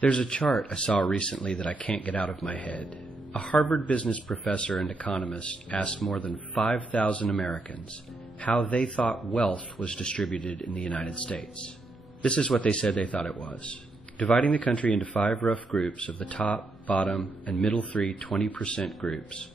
There's a chart I saw recently that I can't get out of my head. A Harvard business professor and economist asked more than 5,000 Americans how they thought wealth was distributed in the United States. This is what they said they thought it was. Dividing the country into five rough groups of the top, bottom, and middle three 20% groups,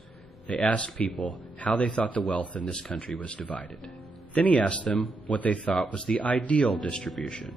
they asked people how they thought the wealth in this country was divided. Then he asked them what they thought was the ideal distribution.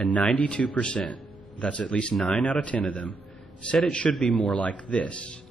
And 92%, that's at least 9 out of 10 of them, said it should be more like this.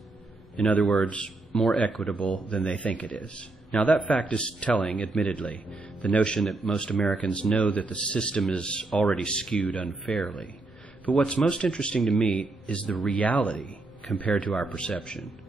In other words, more equitable than they think it is. Now, that fact is telling, admittedly, the notion that most Americans know that the system is already skewed unfairly. But what's most interesting to me is the reality compared to our perception.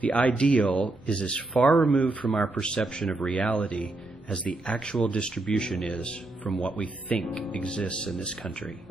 The ideal is as far removed from our perception of reality as the actual distribution is from what we think exists in this country.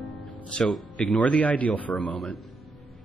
So ignore the ideal for a moment.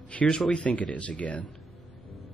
Here's what we think it is again.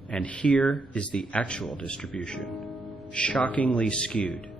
And here is the actual distribution. Shockingly skewed.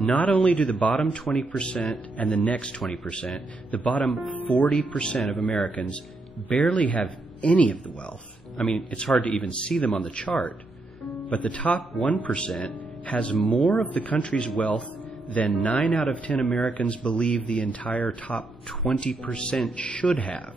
Not only do the bottom 20% and the next 20%, the bottom 40% of Americans barely have any of the wealth. I mean, it's hard to even see them on the chart. But the top 1% has more of the country's wealth than 9 out of 10 Americans believe the entire top 20% should have.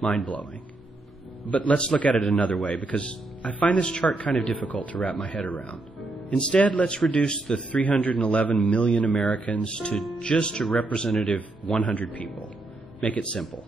Mind blowing. But let's look at it another way because I find this chart kind of difficult to wrap my head around. Instead, let's reduce the 311 million Americans to just a representative 100 people. Make it simple.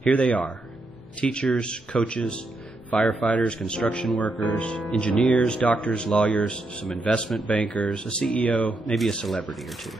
Here they are teachers, coaches, firefighters, construction workers, engineers, doctors, lawyers, some investment bankers, a CEO, maybe a celebrity or two.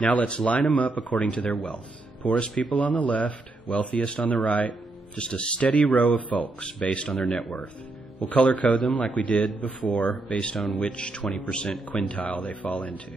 Now let's line them up according to their wealth. Poorest people on the left, wealthiest on the right, just a steady row of folks based on their net worth. We'll color code them like we did before based on which 20% quintile they fall into.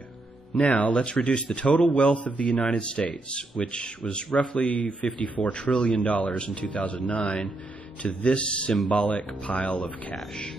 Now, let's reduce the total wealth of the United States, which was roughly $54 trillion in 2009, to this symbolic pile of cash.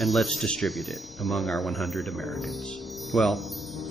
And let's distribute it among our 100 Americans. Well,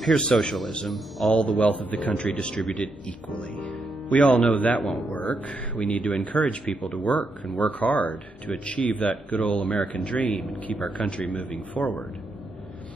here's socialism, all the wealth of the country distributed equally. We all know that won't work. We need to encourage people to work and work hard to achieve that good old American dream and keep our country moving forward.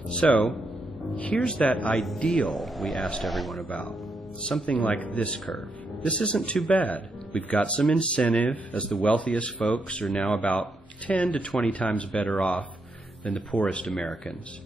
So, here's that ideal we asked everyone about. Something like this curve. This isn't too bad. We've got some incentive as the wealthiest folks are now about 10 to 20 times better off than the poorest Americans.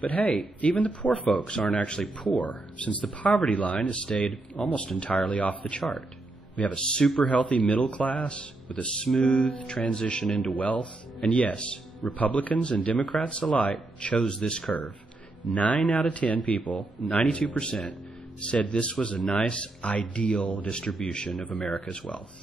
But hey, even the poor folks aren't actually poor, since the poverty line has stayed almost entirely off the chart. We have a super healthy middle class with a smooth transition into wealth. And yes, Republicans and Democrats alike chose this curve. 9 out of 10 people, 92%, said this was a nice, ideal distribution of America's wealth.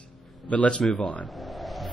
But let's move on.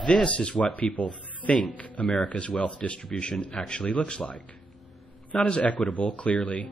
This is what people think America's wealth distribution actually looks like. Not as equitable, clearly,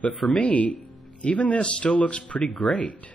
but for me, even this still looks pretty great.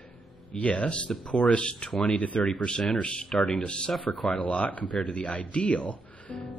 Yes, the poorest 20 to 30 percent are starting to suffer quite a lot compared to the ideal,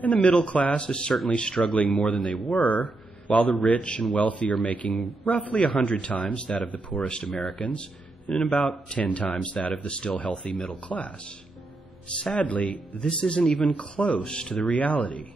and the middle class is certainly struggling more than they were, while the rich and wealthy are making roughly a hundred times that of the poorest Americans and about ten times that of the still healthy middle class. Sadly, this isn't even close to the reality.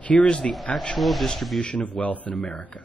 Here is the actual distribution of wealth in America.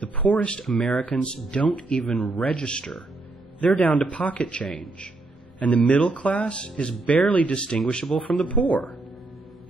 The poorest Americans don't even register. They're down to pocket change. And the middle class is barely distinguishable from the poor.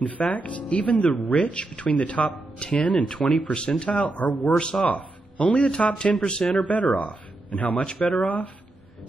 In fact, even the rich between the top 10 and 20 percentile are worse off. Only the top 10% are better off. And how much better off?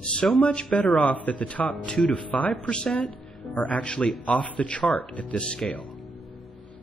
So much better off that the top 2 to 5% are actually off the chart at this scale.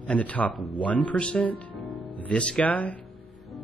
And the top 1%, this guy,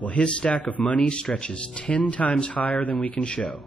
well, his stack of money stretches 10 times higher than we can show.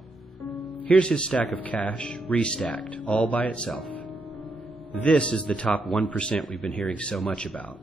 Here's his stack of cash, restacked, all by itself. This is the top 1% we've been hearing so much about.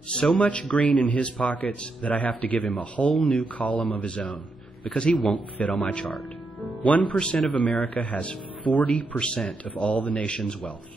So much green in his pockets that I have to give him a whole new column of his own because he won't fit on my chart. 1% of America has 40% of all the nation's wealth.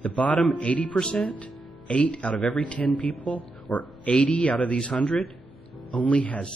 The bottom 80%, 8 out of every 10 people, or 80 out of these 100, only has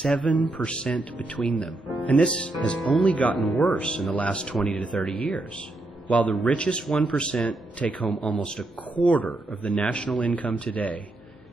7% between them. And this has only gotten worse in the last 20 to 30 years. While the richest 1% take home almost a quarter of the national income today,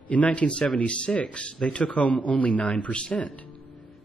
in 1976 they took home only 9%,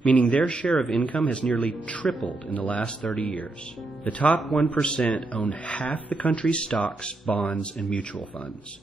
meaning their share of income has nearly tripled in the last 30 years. The top 1% own half the country's stocks, bonds, and mutual funds.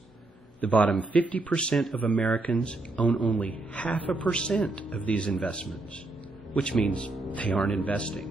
The bottom 50% of Americans own only half a percent of these investments, which means they aren't investing.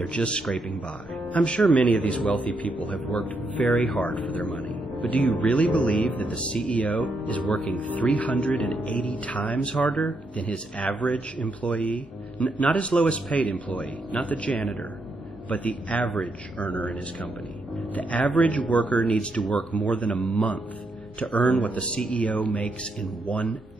They're just scraping by. I'm sure many of these wealthy people have worked very hard for their money. But do you really believe that the CEO is working 380 times harder than his average employee? N- not his lowest paid employee, not the janitor, but the average earner in his company. The average worker needs to work more than a month to earn what the CEO makes in one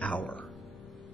hour.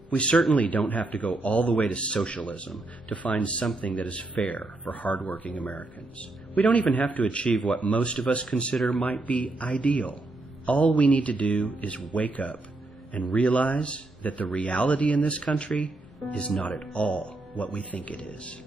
We certainly don't have to go all the way to socialism to find something that is fair for hardworking Americans. We don't even have to achieve what most of us consider might be ideal. All we need to do is wake up and realize that the reality in this country is not at all what we think it is.